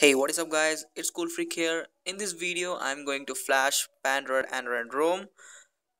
Hey what is up guys? It's cool freak here. In this video I'm going to flash Paranoid Android ROM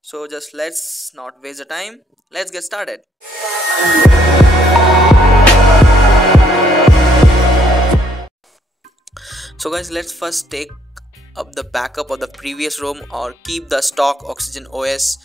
so just let's not waste the time. Let's get started. So guys let's first take up the backup of the previous ROM or keep the stock Oxygen OS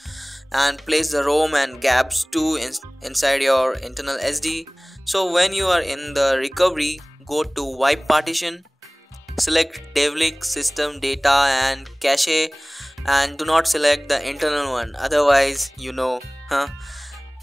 and place the ROM and GApps 2 in, inside your internal SD so when you are in the recovery go to wipe partition select Dalvik system data and cache and do not select the internal one otherwise you know huh?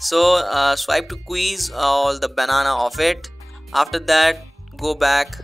So uh, swipe to quiz all the banana of it. After that go back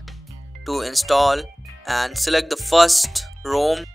to install and select the first rom.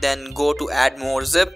Then go to add more zip.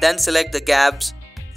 Then select the GApps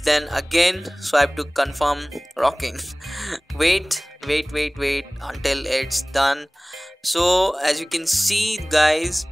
then again swipe to confirm rocking. Wait wait wait wait until it's done. So as you can see guys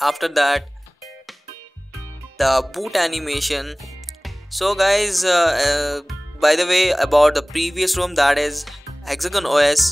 after that the boot animation. So guys uh, uh, by the way about the previous ROM that is hexagon os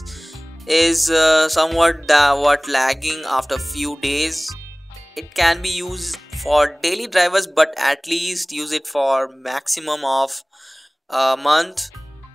is uh, somewhat what lagging after few days it can be used for daily drivers but at least use it for maximum of a month.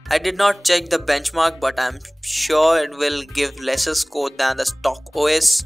I did not check the benchmark but I'm sure it will give lesser score than the stock OS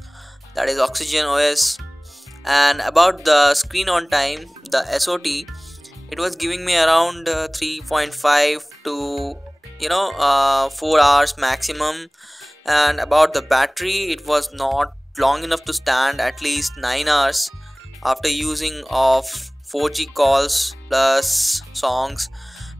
that is Oxygen OS and about the screen on time the SOT it was giving me around uh, 3.5 to you know uh, 4 hours maximum. And about the battery it was not long enough to stand at least 9 hours after using of 4G calls plus songs.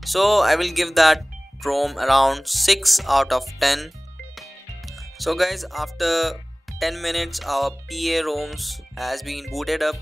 So I will give that ROM around 6 out of 10 so guys after 10 minutes our PA ROMs has been booted up.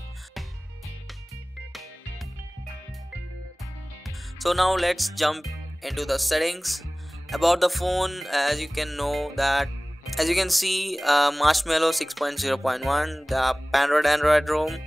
So now let's jump into the settings. About the phone as you can know that as you can see uh, marshmallow 6.0.1 the Paranoid Android ROM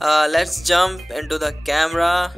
uh, let's jump into the camera.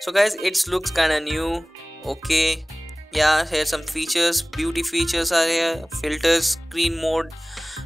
So guys it looks kind of new. Okay. Yeah here's some features. Beauty features are here. Filters screen mode.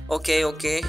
Okay okay.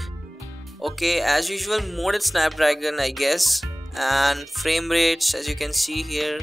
Okay as usual modded snapdragon i guess. And frame rates as you can see here.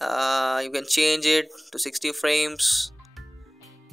Uh, you can change it to 60 frames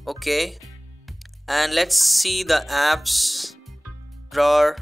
okay. And let's see the apps drawer.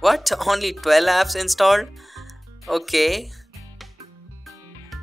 What? Only 12 apps installed? Okay.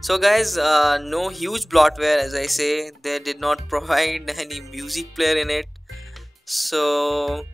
So guys uh, no huge bloatware as i say. They did not provide any music player in it. So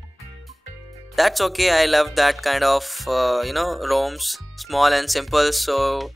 that's okay. I love that kind of uh, you know roms. Small and simple. So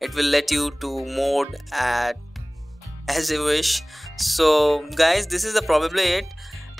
it will let you to mode at as you wish. So guys this is the probably it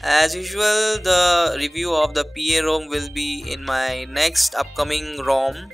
as usual the review of the PA ROM will be in my next upcoming ROM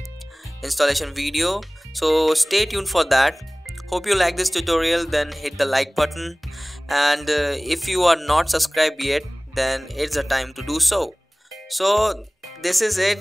installation video. So stay tuned for that. Hope you like this tutorial. Then hit the like button. And uh, if you are not subscribed yet then it's the time to do so. So this is it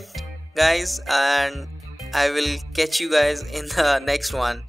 guys. And I will catch you guys in the next one.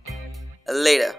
Later